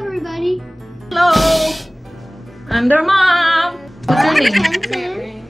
everybody. Hello! I'm their mom! What's your name?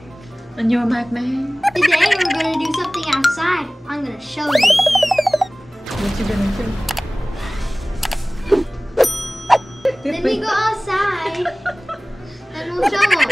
And you're Mac Man? Today we're gonna do something outside. I'm gonna show you. What you gonna do? Then we go outside. and we'll show them.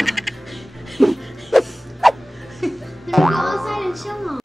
then we go outside and show them.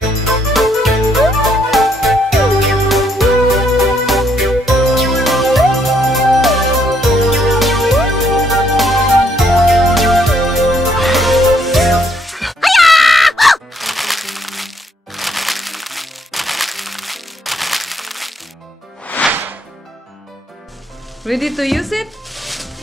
Ready to use it?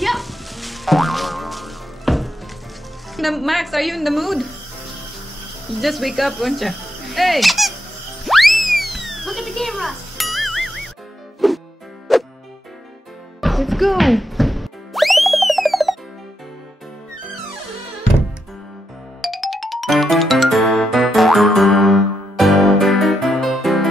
Yep. The, Max, are you in the mood? You just wake up, won't you? Hey! Look at the camera. Let's go!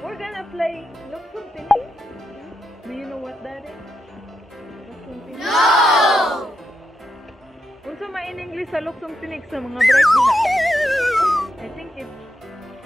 We're gonna play Luksong Tinik. Do you know what that is? No! Unsa man in English sa luksong tinik sa mga bright? I think it's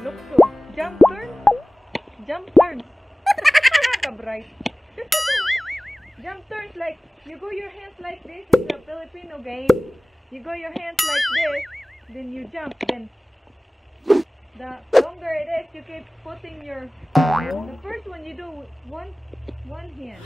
luksong. Jump turn? Jump turn. Ka bright. Jump turns like you go your hands like this. It's a Filipino game. You go your hands like this, then you jump. Then the longer it is, you keep putting your. The first one you do one one hand.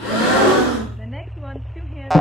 The next one two hands.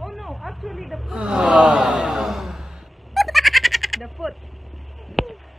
Oh no, actually the foot. the foot.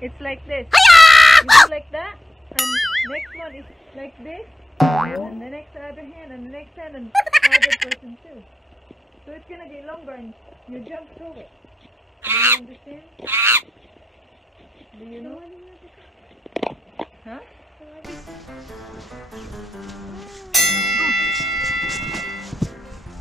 It's like this. Go like that, and next one is like this, and the next other hand, and the next hand, and other person too. So it's gonna get longer, and you jump through it. Do you understand? Do you know? Huh?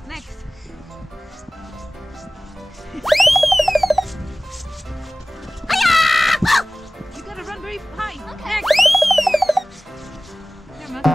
Next. You gotta run very high. Okay. Next. There, Matt.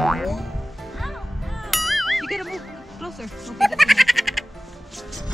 You gotta move closer. Okay,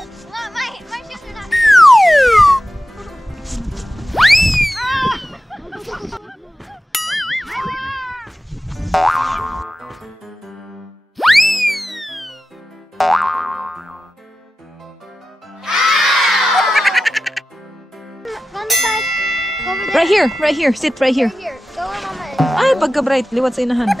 Right here, right here. Sit right here. Right here. Go where mama is. Ay, pagka-bright. Liwat sa inahan.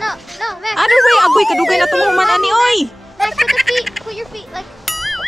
No, no, Max. Other way, agoy. Kadugay na tumuhuman, ani, oy. Max, put the feet. Put your feet like.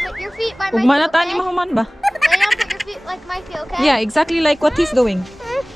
Put your feet by my Ugma na feet, ta ni okay? mahuman ba? Lay down. Put your feet like my feet, okay? Yeah, exactly like what he's doing.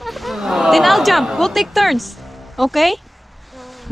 Then I'll jump. We'll take turns. Okay?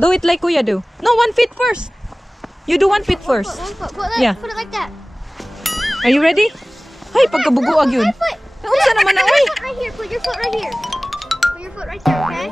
Do it like Kuya do. No, one feet first. You do one feet first. one foot. Put, like, Yeah. put it like that. Are you ready? Ay, pagkabuguag No, yun. My foot. Unsa naman na, Put your foot right here. Put your foot right here. Put your foot right there, okay?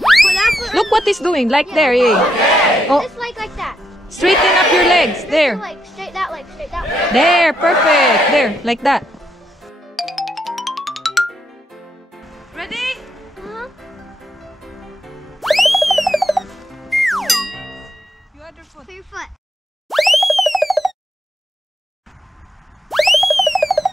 Put Look what he's doing. Like there, right yeah. Oh, This leg like that. straighten up your legs. There. leg. Straight that leg. Straight that leg. There, perfect. There, like that.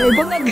May bangag.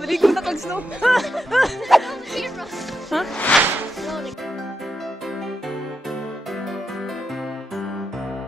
Naligo na kag snow. Camera. Huh?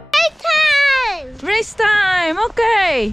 Break time. Race time. Okay.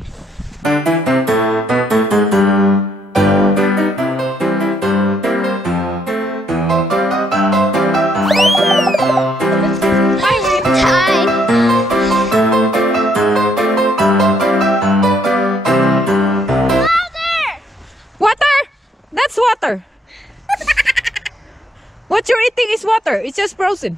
What you're eating is water. It's just frozen.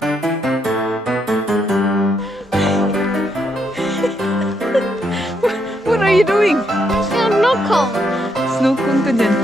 what are you doing? No cone. Snow cone ka dyan.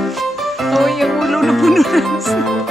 Oh, yung ulo na puno ng snow.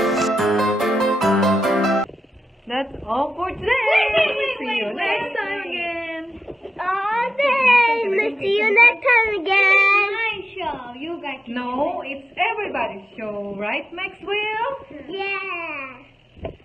That's all for today. Wait, wait, wait, See you wait, next wait, time wait. again. Oh, No, it's everybody's show, right, Maxwell? Yeah.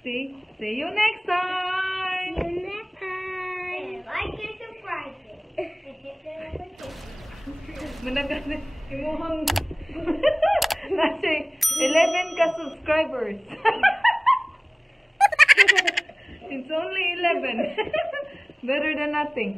See, see you next time. See you next time. Like and subscribe. Managan imuhang nasi 11 ka subscribers. It's only 11. Better than nothing.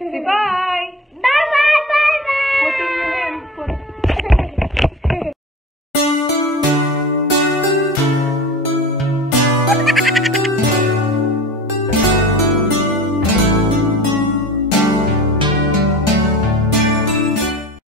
Say bye.